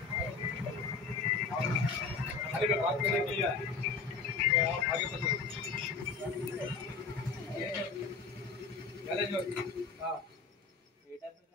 हाँ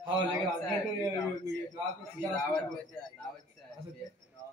हाँ लेकिन आगे तो ये रात में सीधा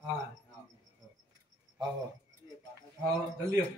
हाँ हाँ हाँ हाँ जल्दी आओ।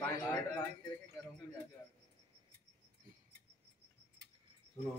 सुनो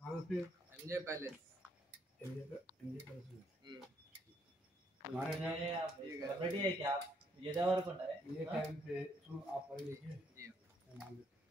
कहाँ से एमजे पैलेस एनजे का एनजे का सुनो हमारे क्या आप? ये दवा और है? ये टाइम पे सुनो आप पढ़े लिखे मैं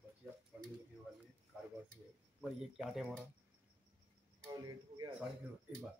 बच्चे आप पढ़ने लिखने वाले कारोबार से। भाई ये क्या टाइम हो रहा? लेट हो गया। साढ़े तीन एक बात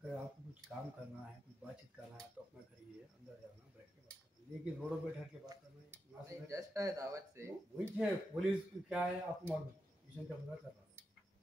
अगर आपको कुछ काम करना है कुछ बातचीत करना है तो अपना करिए अंदर जाना बैठ के बात करना। लेकिन रोडों पे ठहर के बात करना जस्ट है दावत से। वही है पुलिस क्या है आपको मालूम। मिशन का पता कर रहा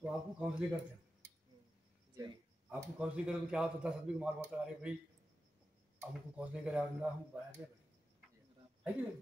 तो आपको काउंसलिंग करते हैं। जी। आपको काउंसलिंग करें तो क्या होता? है दस आदमी को मालूम होता है अरे भाई हमको काउंसलिंग करे अंदर हम बाहर बैठे है कि नहीं?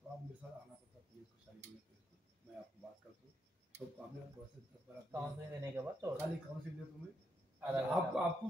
तो आप मेरे साथ आना पड़ता पुलिस को सारी पुलिस मैं आपको बात करता हूँ। तो आपने दस से दस बार काउंसलिंग देने के बाद खाली काउंसलिंग दे तुम्हें। आधा घंटा आप आपको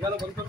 निकालो बंद करो।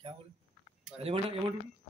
क्या बोले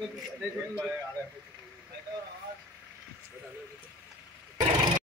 बंटा